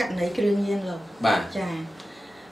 ករណីគ្រឿងញៀនលោកបាទចា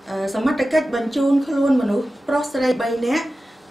អឺសមត្ថកិច្ចបញ្ជូនខ្លួនមនុស្សប្រុសស្រី3នាក់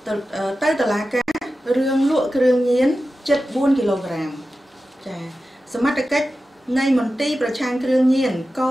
ទៅអឺទៅតុលាការរឿងលក់គ្រឿងញៀន74គីឡូក្រាមចាសមត្ថកិច្ចនៃមន្ទីរប្រឆាំងគ្រឿងញៀនក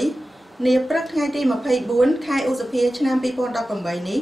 6នាព្រឹកថ្ងៃទី24ខែឧសភាឆ្នាំ2018នេះ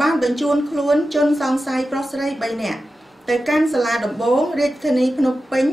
បានបញ្ជូនខ្លួនជនសង្ស័យប្រុសស្រី3នាក់ទៅកាន់សាលាដំបងរាជធានីភ្នំពេញ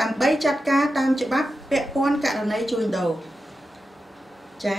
ដើម្បីចាត់ការតាមច្បាប់ពាក់ព័ន្ធករណីជួញដូរ ចា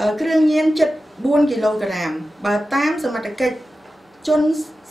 អឺគ្រឿងញៀន74គីឡូក្រាម បើតាមសមត្ថកិច្ចជន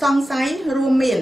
សង្ស័យរួមមាន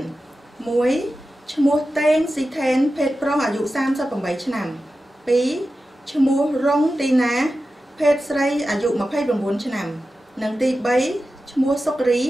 1ឈ្មោះតេងស៊ីថេនភេទប្រុសអាយុ38ឆ្នាំ2ឈ្មោះរុងទីណា ភេទស្រីអាយុ29ឆ្នាំ និងទី3ឈ្មោះសុករី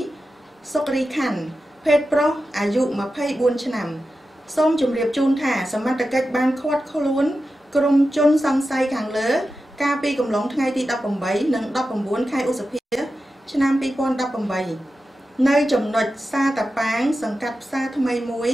សុករីខាន់ភេទប្រុសអាយុ24ឆ្នាំសូមជម្រាបជូនថាសមត្ថកិច្ចបានឃាត់ខ្លួនក្រុមជនសង្ស័យខាងលើ កាលពីកំឡុងថ្ងៃទី18និង19ខែឧសភា ឆ្នាំ2018នៅចំណុចសាតាប៉ាង សង្កាត់ផ្សារថ្មីមួយ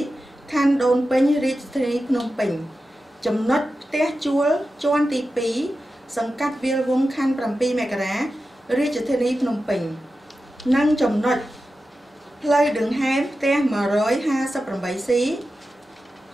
ខណ្ឌដូនពេញរាជធានីភ្នំពេញ ចំណុចផ្ទះជួលជាន់ទី2សង្កាត់វាលវងខណ្ឌ7មករារាជធានីភ្នំពេញ និងចំណុចផ្លូវដង្ហែមផ្ទះ 158C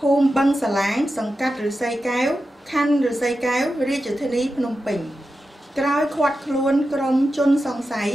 ភូមិបឹងសាឡាង សង្កាត់ឫស្សីកែវខណ្ឌឫស្សីកែវរាជធានីភ្នំពេញក្រោយឃាត់ខ្លួនក្រុមជនសង្ស័យ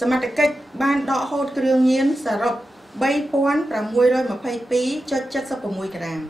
សមត្ថកិច្ចបានដកហូតគ្រឿងញៀនសរុប3622.76ក្រាម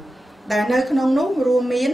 ដែលនៅក្នុងនោះរួមមាន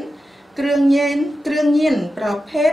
គ្រឿងញៀនគ្រឿងញៀនប្រភេទ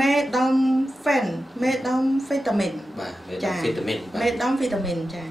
មេដំហ្វេនមេដំហ្វេតាមីនបាទមេចាវីតាមីនបាទមេដំវីតាមីនចាយើង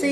C អឺ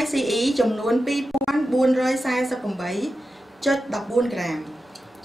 ICE ចំនួន2448.14ក្រាម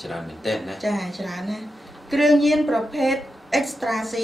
ច្រើនមែនទែនណាចាច្រើនណាស់គ្រឿងញៀនប្រភេទ Extra C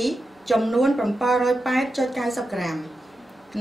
ចំនួន708.90ក្រាម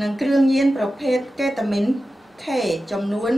និងគ្រឿងញៀនប្រភេទកេតាមីន K ចំនួន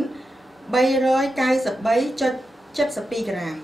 393.72ក្រាម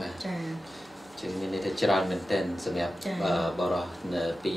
បាទចាជាងមានន័យថាច្រើនមែនទែនសម្រាប់ចា៎អឺបរោះនៅពី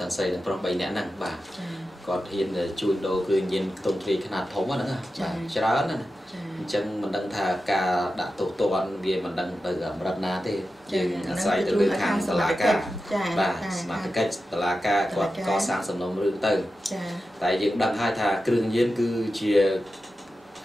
ទាំងស្រីទាំងប្រុស3នាក់ហ្នឹងបាទចាគាត់ហ៊ានជួញដូរគ្រឿងញៀនខ្ទង់ទ្រាយខ្នាតធំហ្នឹងណាចា៎បាទច្រើនណាស់ណាចាអញ្ចឹងមិនដឹងថាការដាក់ទោសទណ្ឌវាមិនដឹងទៅកម្រិតណាទេយើងអាស្រ័យទៅលើខាងសាលាការចាបាទចាសមាជិកសាលាការគាត់សាលាការកសាងសំណុំរឿងទៅចាតែយើងដឹងហើយថាគ្រឿងញៀនគឺជា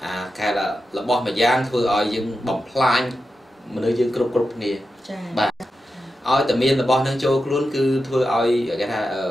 អាខែរបស់មួយយ៉ាងធ្វើឲ្យយើងបំផ្លាញមនុស្សយើងគ្រប់គ្រប់គ្នាចាបាទ ឲ្យតែមានរបស់នឹងចូលខ្លួនគឺធ្វើឲ្យគេថាអឺ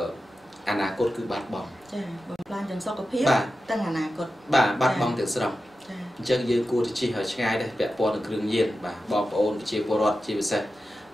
អនាគតគឺបាត់បង់ចាបំផ្លាញទាំងសុខភាពបាទទាំងអនាគតបាទបាត់បង់ទាំងស្រុងចាអញ្ចឹងយើងគួរតែជិះឲ្យឆ្ងាយដែរពាក់ព័ន្ធនឹងគ្រឿងញៀនបាទបងប្អូនប្រជាពលរដ្ឋជាពិសេស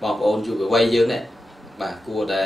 បងប្អូនយុវវ័យយើងនេះបាទគួរតែ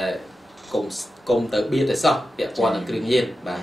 កុំកុំទៅបៀតតែសោះពាក់ព័ន្ធនឹងគ្រឿងញៀនបាទ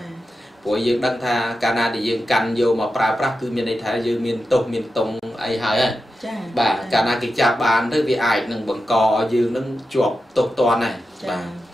ព្រោះយើងដឹងថាកាលណាដែលយើងកាន់យកមកប្រើប្រាស់គឺមានន័យថាយើងមានទោសមានតុងអីហើយហើយចាបាទកាលណាគេចាប់បានទៅវាអាចនឹងបង្កឲ្យយើងនឹងជាប់ទោសទណ្ឌដែរចាបាទ